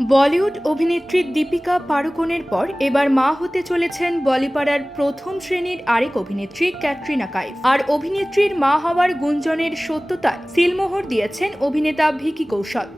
বলিউড অভিনেত্রী দীপিকা পাড়ুকোনের পর এবার মা হতে চলেছেন বলিপাড়ার প্রথম শ্রেণির আরেক অভিনেত্রী ক্যাটরিনা কাইফ। আর অভিনেত্রীর মা হওয়ার গুঞ্জনের সত্যতায় সিলমোহর দিয়েছেন অভিনেতা ভিকি কৌশল।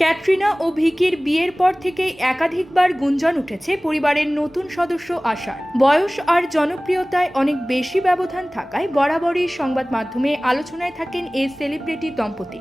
ক্যাটরিনা ও ভিকির বিয়ের পর থেকেই একাধিকবার গুঞ্জন উঠেছে পরিবারের নতুন সদস্য আসার। বয়স আর জনপ্রিয়তায় অনেক বেশি ব্যবধান থাকায় বরাবরই সংবাদ মাধ্যমে আলোচনায় থাকেন এই সেলিব্রিটি দম্পতি।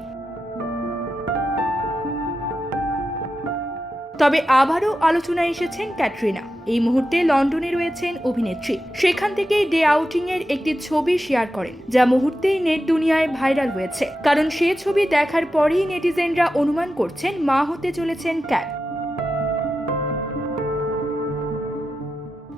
তবে আবারও আলোচনায় এসেছেন ক্যাটরিনা। এই মুহূর্তে লন্ডনে রয়েছেন অভিনেত্রী। সেখান থেকেই ডে আউটিং এর একটি ছবি শেয়ার করেন, যা মুহূর্তেই নেট দুনিয়ায় ভাইরাল হয়েছে। কারণ সে ছবি দেখার পরেই নেটিজেনরা অনুমান করছেন, মা হতে চলেছেন ক্যাট।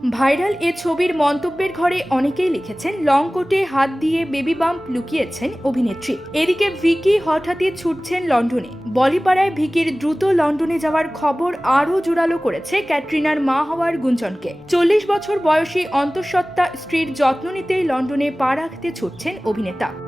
ভাইরাল এ ছবির মন্তব্যের ঘরে অনেকেই লিখেছেন লং কোটে হাত দিয়ে বেবি বাম্প লুকিয়েছেন অভিনেত্রী। এদিকে ভিকি হঠাৎই ছুটছেন লন্ডনে। বলিপাড়ায় ভিকির দ্রুত লন্ডনে যাওয়ার খবর আরও জোরালো করেছে ক্যাটরিনার মা হওয়ার গুঞ্জনকে। চল্লিশ বছর বয়সী অন্তঃসত্ত্বা স্ত্রীর যত্ন নিতেই লন্ডনে পা রাখতে ছুটছেন অভিনেতা।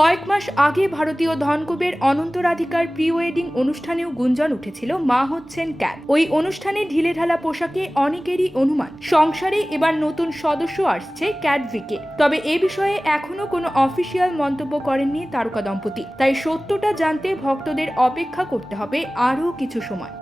কয়েক মাস আগে ভারতীয় ধনকুবের অনন্ত রাধিকার প্রি ওয়েডিং অনুষ্ঠানেও গুঞ্জন উঠেছিল মা হচ্ছেন ক্যাট ওই অনুষ্ঠানে ঢিলে ঢালা পোশাকে অনেকেরই অনুমান। সংসারে এবার নতুন সদস্য আসছে ক্যাট ভিকে তবে এ বিষয়ে এখনও কোনো অফিসিয়াল মন্তব্য করেননি তারকা দম্পতি। তাই সত্যটা জানতে ভক্তদের অপেক্ষা করতে হবে আরও কিছু সময়।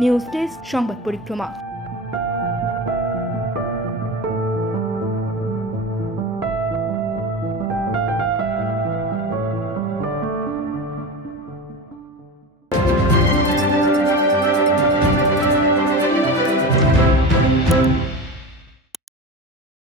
নিউজ ডেস্ক সংবাদ পরিক্রমা।